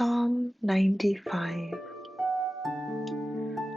Psalm 95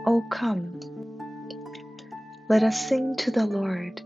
O come, let us sing to the Lord.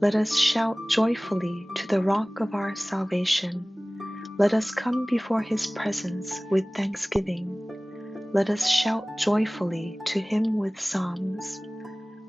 Let us shout joyfully to the rock of our salvation. Let us come before his presence with thanksgiving. Let us shout joyfully to him with psalms.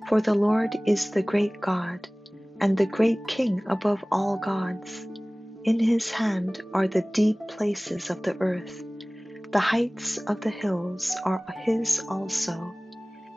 For the Lord is the great God and the great King above all gods. In his hand are the deep places of the earth. The heights of the hills are his also.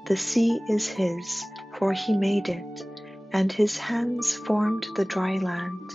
The sea is his, for he made it, and his hands formed the dry land.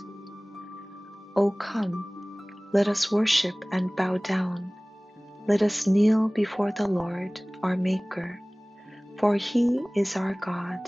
O come, let us worship and bow down. Let us kneel before the Lord, our Maker, for he is our God,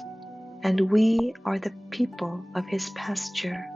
and we are the people of his pasture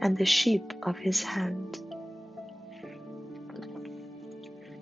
and the sheep of his hand.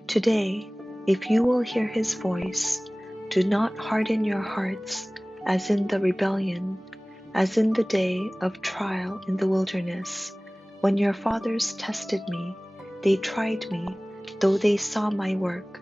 Today, if you will hear his voice, do not harden your hearts as in the rebellion, as in the day of trial in the wilderness, when your fathers tested me, they tried me, though they saw my work.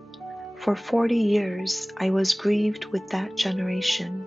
For forty years I was grieved with that generation,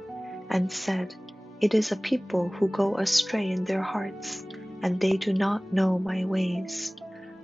and said, It is a people who go astray in their hearts and they do not know my ways.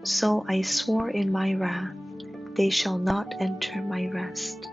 So I swore in my wrath, they shall not enter my rest.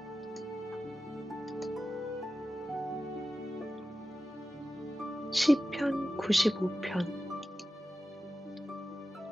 시편 95편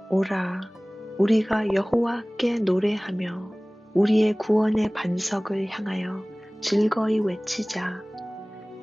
오라 우리가 여호와께 노래하며 우리의 구원의 반석을 향하여 즐거이 외치자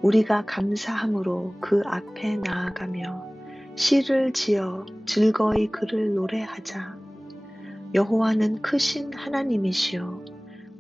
우리가 감사함으로 그 앞에 나아가며 시를 지어 즐거이 그를 노래하자. 여호와는 크신 하나님이시요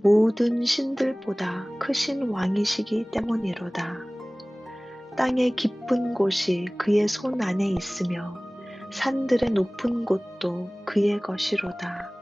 모든 신들보다 크신 왕이시기 때문이로다. 땅의 깊은 곳이 그의 손 안에 있으며 산들의 높은 곳도 그의 것이로다.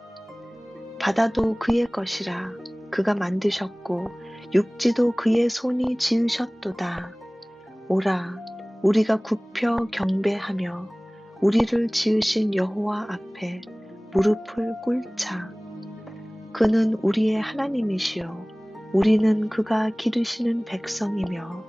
바다도 그의 것이라 그가 만드셨고 육지도 그의 손이 지으셨도다. 오라 우리가 굽혀 경배하며 우리를 지으신 여호와 앞에 무릎을 꿇자. 그는 우리의 하나님이시요. 우리는 그가 기르시는 백성이며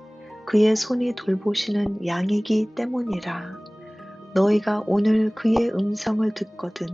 그의 손이 돌보시는 양이기 때문이라. 너희가 오늘 그의 음성을 듣거든.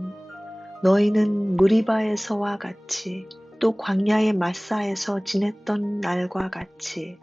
너희는 무리바에서와 같이 또 광야의 마사에서 지냈던 날과 같이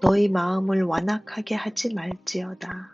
너희 마음을 완악하게 하지 말지어다.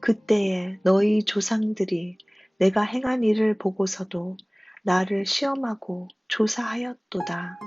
그때에 너희 조상들이 내가 행한 일을 보고서도 나를 시험하고 조사하였도다.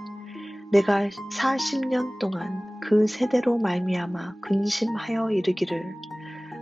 내가 40년 동안 그 세대로 말미암아 근심하여 이르기를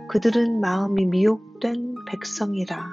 그들은 마음이 미혹된 백성이라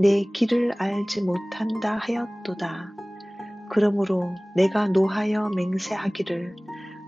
내 길을 알지 못한다 하였도다. 그러므로 내가 노하여 맹세하기를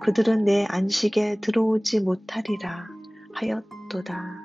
그들은 내 안식에 들어오지 못하리라 하였도다.